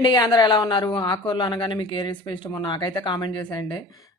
అండి అందరూ ఎలా ఉన్నారు? ఆకుకూరలు అనగానే మీకు ఏ రెసిపీ ఇష్టమో నాకైతే కామెంట్ చేసేయండి.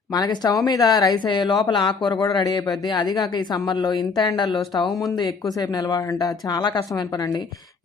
మనకి స్టవ్ మీద రైస్ అయ్యే లోపల ఆకుకూర కూడా రెడీ అయిపోద్ది. అది కాక ఈ సమ్మర్లో ఇంత ఎండల్లో స్టవ్ ముందు ఎక్కువసేపు నిలవాలంట చాలా కష్టమైన పని అండి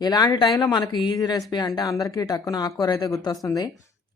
ఇలాంటి టైంలో మనకి ఈజీ రెసిపీ అంటే అందరికీ టక్కున ఆకుకూర అయితే గుర్తొస్తుంది.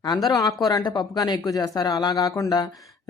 అందరూ ఆకుకూర అంటే పప్పుగానే ఎక్కువ చేస్తారు. అలా కాకుండా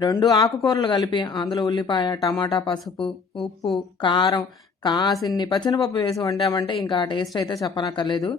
రెండు ఆకుకూరలు కలిపి అందులో ఉల్లిపాయ టమాటా పసుపు ఉప్పు కారం కాసిన్ని పచ్చనిపప్పు వేసి వండామంటే ఇంకా టేస్ట్ అయితే చెప్పనక్కర్లేదు.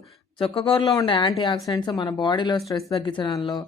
చుక్కకూరలో ఉండే యాంటీ ఆక్సిడెంట్స్ మన బాడీలో స్ట్రెస్ తగ్గించడంలో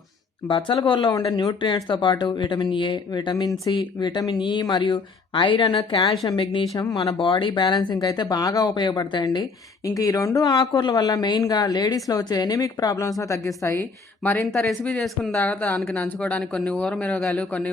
బచ్చల కూరలో ఉండే న్యూట్రియంట్స్తో పాటు vitamin A vitamin C vitamin E మరియు ఐరన్ కాల్షియం మెగ్నీషియం మన బాడీ బ్యాలెన్సింగ్ అయితే బాగా ఉపయోగపడతాయండి. ఇంక ఈ రెండు ఆకుకూరల వల్ల మెయిన్గా లేడీస్లో వచ్చే ఎనిమిక్ ప్రాబ్లమ్స్ను తగ్గిస్తాయి. మరింత రెసిపీ చేసుకున్న తర్వాత దానికి నంచుకోవడానికి కొన్ని ఊరమిరగాయలు కొన్ని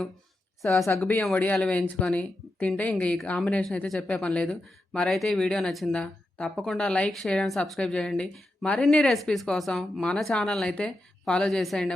స- సగ్గుబియ్యం వడియాలు వేయించుకొని తింటే ఇంక ఈ కాంబినేషన్ అయితే చెప్పే పని లేదు. మరైతే ఈ వీడియో నచ్చిందా? తప్పకుండా లైక్ షేర్ అండ్ సబ్స్క్రైబ్ చేయండి. మరిన్ని రెసిపీస్ కోసం మన ఛానల్ అయితే ఫాలో చేసేయండి.